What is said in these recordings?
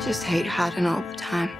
just hate hiding all the time.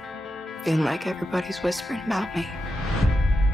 Feeling like everybody's whispering about me.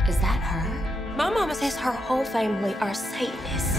Is that her? My mama says her whole family are Satanists.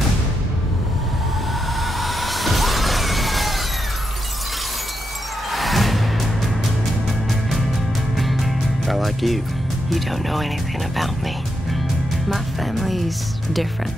I like you. You don't know anything about me. My family's different.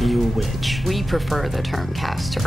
You a witch. We prefer the term caster.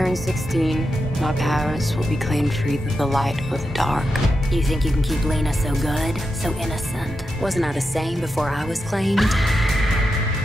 Turn 16, my powers will be claimed for either the light or the dark. You think you can keep Lena so good, so innocent? Wasn't I the same before I was claimed?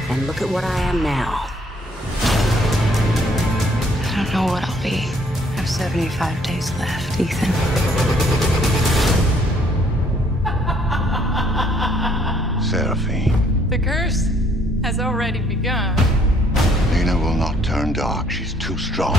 And look at what I am now. I don't know what I'll be. I have 75 days left, Ethan. Sarafine, The curse has already begun. Lena will not turn dark. She's too strong.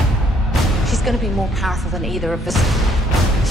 She's going to be more powerful than either of us.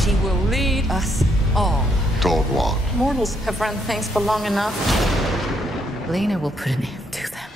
She will lead us all. Toward what? Mortals have run things for long enough. Lena will put an end to them.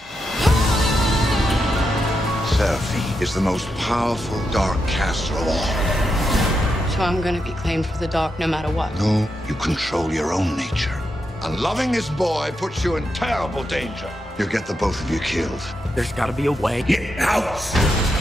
Sarafine is the most powerful dark caster of all. So I'm gonna be claimed for the dark no matter what. No, you control your own nature. And loving this boy puts you in terrible danger. You'll get the both of you killed. There's gotta be a way. Get out!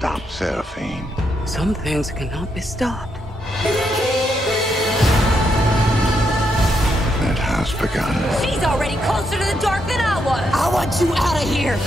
Help stop Sarafine. Some things cannot be stopped. It has begun. She's already closer to the dark than I was. I want you out of here.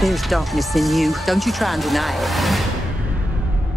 There's darkness in you. Don't you try and deny it.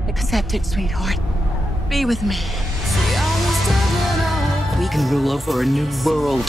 Accept it, sweetheart. Be with me. We can rule over a new world.